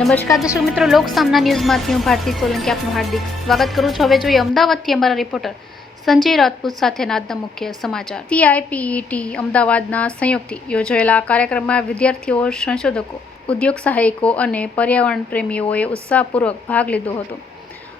નમસ્કાર દર્શક મિત્રો, લોક સામના ન્યૂઝમાંથી હું ભારતી સોલંકી આપનું હાર્દિક સ્વાગત કરું છું. હવે જોઈએ અમદાવાદથી અમારા રિપોર્ટર સંજય રાજપૂત સાથેના આજના મુખ્ય સમાચાર. સીઆઈપીઈટી અમદાવાદના સંયોગથી યોજાયેલા આ કાર્યક્રમમાં વિદ્યાર્થીઓ, સંશોધકો, ઉદ્યોગ સહાયકો અને પર્યાવરણ પ્રેમીઓએ ઉત્સાહપૂર્વક ભાગ લીધો હતો.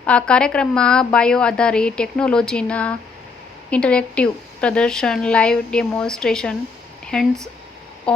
આ કાર્યક્રમમાં બાયો આધારિત ટેકનોલોજીના ઇન્ટરેક્ટિવ પ્રદર્શન, live demonstration hands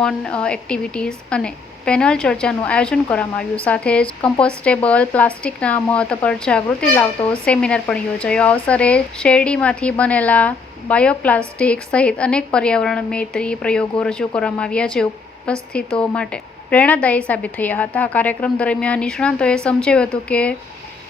on activities અને પેનલ ચર્ચાનું આયોજન કરવામાં આવ્યું. સાથે જ કમ્પોસ્ટેબલ પ્લાસ્ટિકના મહત્વ પર જાગૃતિ લાવતો સેમિનાર પણ યોજાયો. અવસરે શેરડીમાંથી બનેલા બાયોપ્લાસ્ટિક સહિત અનેક પર્યાવરણ મૈત્રી પ્રયોગો રજૂ કરવામાં આવ્યા જે ઉપસ્થિતો માટે પ્રેરણાદાયી સાબિત થયા હતા. કાર્યક્રમ દરમિયાન નિષ્ણાંતોએ સમજાવ્યું હતું કે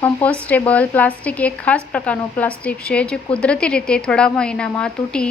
કમ્પોસ્ટેબલ પ્લાસ્ટિક એક ખાસ પ્રકારનું પ્લાસ્ટિક છે જે કુદરતી રીતે થોડા મહિનામાં તૂટી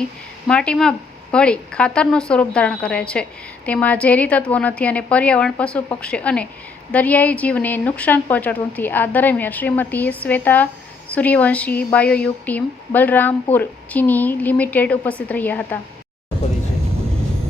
માટીમાં ભળી ખાતરનું સ્વરૂપ ધારણ કરે છે તેમાં ઝેરી તત્વો નથી અને પર્યાવરણ પશુ પક્ષી અને દરિયાઈ જીવને નુકસાન પહોંચાડતું નથી આ દરમિયાન શ્રીમતી શ્વેતા સૂર્યવંશી બાયોયુગ ટીમ બલરામપુર ચીની લિમિટેડ ઉપસ્થિત રહ્યા હતા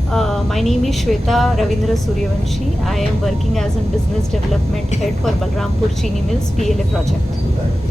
Uh, my name is Shweta Ravindra Suryavanshi. I am working as a business development head for Balrampur Chini Mills PLA project.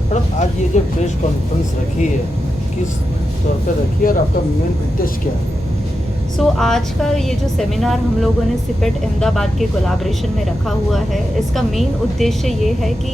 Madam आज ये जो प्रेस कॉन्फ्रेंस रखी है किस तौर पर रखी है और आपका मेन उद्देश्य क्या है सो so, आज का ये जो सेमिनार हम लोगों ने सिपेट अहमदाबाद के कोलाब्रेशन में रखा हुआ है इसका मेन उद्देश्य ये है कि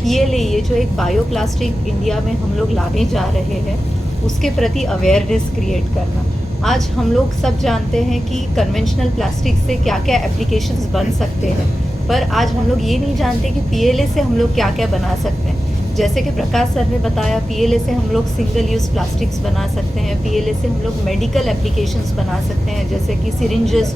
पीएलए ये जो एक बायोप्लास्टिक इंडिया में हम लोग लाने जा रहे हैं उसके प्रति अवेयरनेस क्रिएट करना। आज हम लोग सब जानते हैं कि कन्वेंशनल प्लास्टिक से क्या क्या एप्लीकेशंस बन सकते हैं पर आज हम लोग ये नहीं जानते कि पीएलए से हम लोग क्या क्या बना सकते हैं। जैसे कि प्रकाश सर ने बताया पीएलए से हम लोग सिंगल यूज़ प्लास्टिक्स बना सकते हैं पीएलए से हम लोग मेडिकल एप्लीकेशंस बना सकते हैं, जैसे कि सिरिंजेस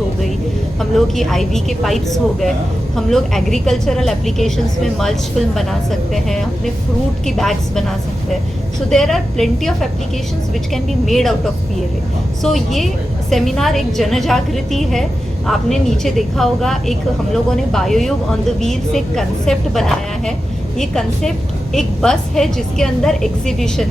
हो गई, हम लोग की आईवी के पाइप्स हो गए, हम लोग एग्रीकल्चरल एप्लीकेशंस में मल्च फ़िल्म बना सकते हैं, अपने फ्रूट की बैग्स बना सकते हैं। So there are plenty of applications which can be made out of PLA so ये सेमिनार एक जन जागृति है। आपने नीचे देखा होगा, एक हम लोगों ने बायोयुग ऑन द व्हील से कंसेप्ट बनाया है। ये कंसेप्ट एक बस है जिसके अंदर एग्जीबिशन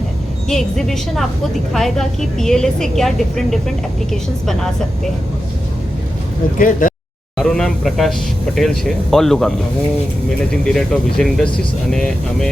है ये एग्जीबिशन आपको दिखाएगा कि पीएलए से क्या डिफरेंट डिफरेंट एप्लीकेशंस बना सकते हैं ओके डन મારું નામ પ્રકાશ પટેલ છે ઓલ લુક આપજો હું managing director of vision industries અને અમે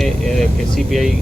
ACPI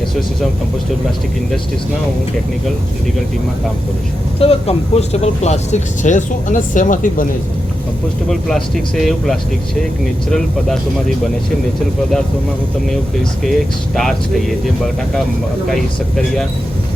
association of compostable plastic ઇન્ડસ્ટ્રીઝના હું ટેકનિકલ લીગલ ટીમમાં કામ કરું છું સર કમ્પોસ્ટેબલ પ્લાસ્ટિક છે શું અને શેમાંથી બને છે કમ્પોસ્ટેબલ પ્લાસ્ટિક છે એવું પ્લાસ્ટિક છે, એક નેચરલ પદાર્થોમાંથી બને છે. નેચરલ પદાર્થોમાં હું તમને એવું કહીશ કે એક સ્ટાર્ચ કહીએ, જે બટાકા, મકાઈ, સક્કરિયા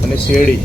અને શેરડી,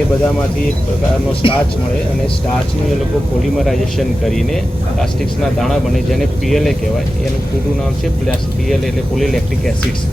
એ બધામાંથી એક પ્રકારનો સ્ટાર્ચ મળે અને સ્ટાર્ચનું એ લોકો પોલિમરાઇઝેશન કરીને પ્લાસ્ટિક્સના દાણા બને, જેને પીએલએ કહેવાય. એનું પૂરું નામ છે પીએલએ એટલે પોલીલેક્ટ્રિક એસિડ્સ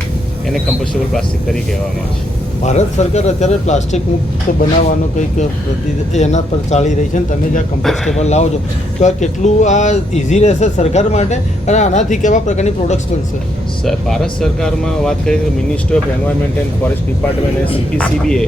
એને કમ્પોસ્ટેબલ પ્લાસ્ટિક તરીકે કહેવામાં આવે છે. ભારત સરકાર અત્યારે પ્લાસ્ટિક મુક્ત બનાવવાનો કંઈક એના પર ચાલી રહી છે ને તમે જ્યાં કમ્પોસ્ટેબલ લાવો છો, તો આ કેટલું આ ઇઝી રહેશે સરકાર માટે? અને આનાથી કેવા પ્રકારની પ્રોડક્ટ્સ બનશે? સર, ભારત સરકારમાં વાત કરીએ તો minister of environment and forest department અને સીપીસીબીએ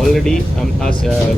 ઓલરેડી આ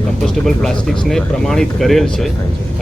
કમ્પોસ્ટેબલ પ્લાસ્ટિક્સને પ્રમાણિત કરેલ છે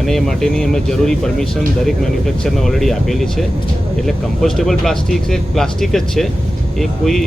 અને એ માટેની એમને જરૂરી પરમિશન દરેક મેન્યુફેક્ચરને ઓલરેડી આપેલી છે. એટલે કમ્પોસ્ટેબલ પ્લાસ્ટિક્સ એ પ્લાસ્ટિક જ છે. એ કોઈ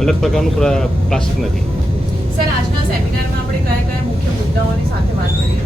અલગ પ્રકારનું પ્લાસ્ટિક નથી. સર આજના સેમિનારમાં આપણે કયા કયા મુખ્ય મુદ્દાઓની સાથે વાત કરી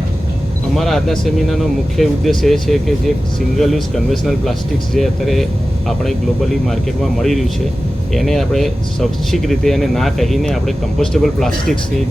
અમારા આજના સેમિનારનો મુખ્ય ઉદ્દેશ એ છે કે જે સિંગલ યુઝ કન્વેશનલ પ્લાસ્ટિક્સ જે અત્યારે આપણે ગ્લોબલી માર્કેટમાં મળી રહ્યું છે એને આપણે સ્વૈચ્છિક રીતે એને ના કહીને આપણે કમ્પોસ્ટેબલ પ્લાસ્ટિક્સની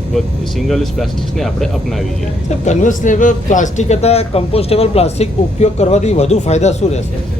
સિંગલ યુઝ પ્લાસ્ટિક્સને આપણે અપનાવી જોઈએ કન્વેશનેબલ પ્લાસ્ટિક કરતાં કમ્પોસ્ટેબલ પ્લાસ્ટિક ઉપયોગ કરવાથી વધુ ફાયદા શું રહેશે?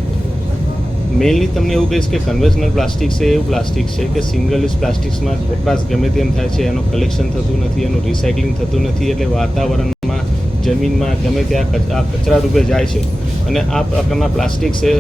મેઇનલી તમને એવું કહીશ કે કન્વેશનલ પ્લાસ્ટિક છે, એવું પ્લાસ્ટિક છે કે સિંગલ યુઝ પ્લાસ્ટિક્સમાં વપરાશ ગમે તેમ થાય છે, એનું કલેક્શન થતું નથી, એનું રિસાયકલિંગ થતું નથી, એટલે વાતાવરણમાં, જમીનમાં ગમે ત્યાં કચરા રૂપે જાય છે. અને આ પ્રકારના પ્લાસ્ટિક છે,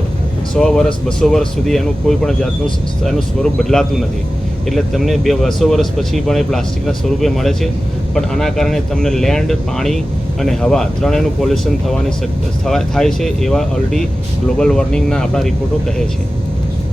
સો વર્ષ બસો વર્ષ સુધી એનું કોઈ પણ જાતનું એનું સ્વરૂપ બદલાતું નથી. એટલે તમને બે, બસો વર્ષ પછી પણ એ પ્લાસ્ટિકના સ્વરૂપે મળે છે. પણ આના કારણે તમને લેન્ડ પાણી અને હવા ત્રણેયનું પોલ્યુશન થવાની શક- થવા- થાય છે એવા ઓલરેડી ગ્લોબલ વોર્મિંગના આપણા રિપોર્ટો કહે છે.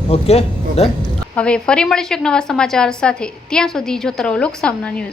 ઓકે હવે ફરી મળીશું એક નવા સમાચાર સાથે. ત્યાં સુધી જોતા રહો લોકસામના ન્યૂઝ.